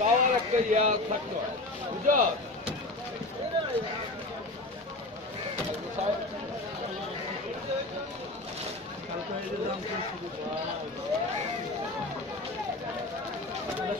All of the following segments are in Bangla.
পাওয়ার একটা ইয়া থাকতো বুঝছ?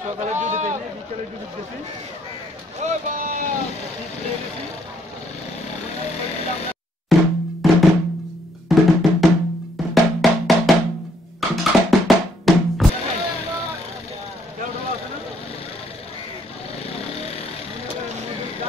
সকালে ডিউটি বিকেলে ডিউটি গেছি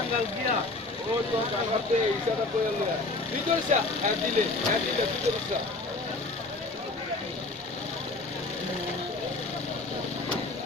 টাঙ্গাল গিয়া ও তো কাকাতে ইশারা করে লো ভিতর সা হ্যাঁ দিলে হ্যাঁ দিলে ভিতর সা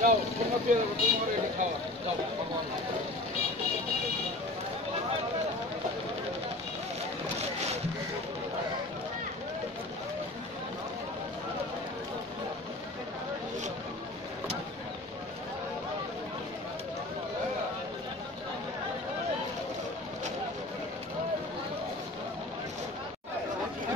যাও তোমরা পেয়ে তোমরা এটা খাওয়া যাও ভগবান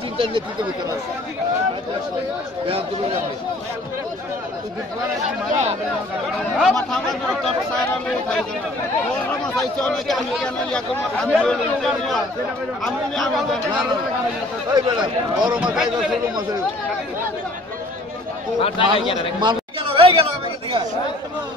তিনটা নিয়ে তিনটে বেঁচে পারে বেহার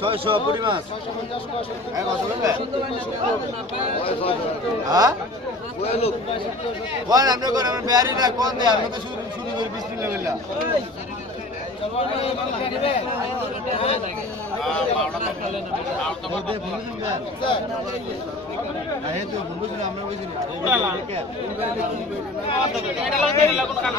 ছয়শো কুড়ি মাছ হ্যাঁ হ্যাঁ কোন আপনি কোন আমার বেয়ারি না কোন দেয় আপনি তো শুরু শুরু করে বিশ মিনিট লাগলা আমরা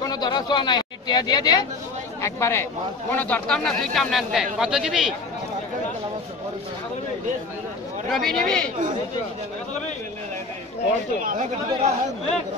কোনো ধরা ছোয়া নাই টিয়া দিয়ে দে, একবারে। কোনো ধরতাম না তুই টাম নেন দে। কত দিবি? রবি নিবি?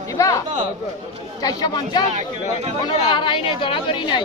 দিবা? চারশো পঞ্চাশ? পনেরো আড়াই নেই ধরাধরি নাই।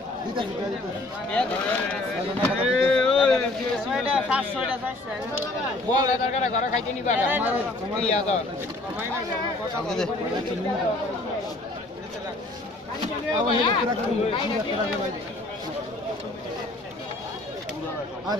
আর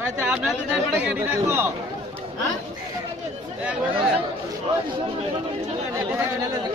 আচ্ছা আপনাদের জায়গাটা গেডি রাখো হ্যাঁ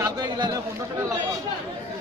কালকে গেলে পনেরোশো টাকা লাগবে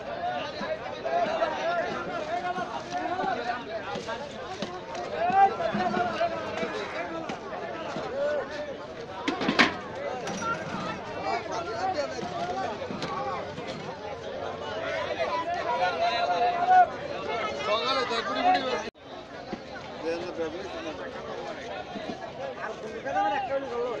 Поехали, Володь!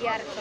Gracias.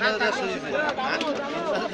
ও ছবি তুলে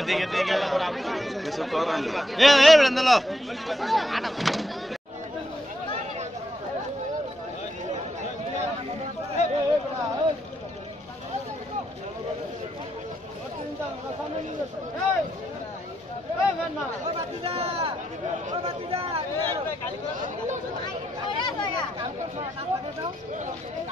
বিল লাগে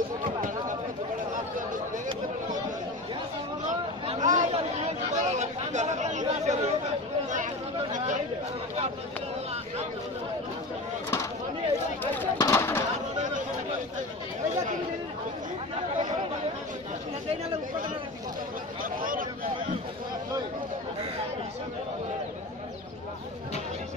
সুমিত ভাই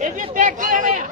Ella está aquí,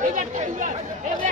ella está.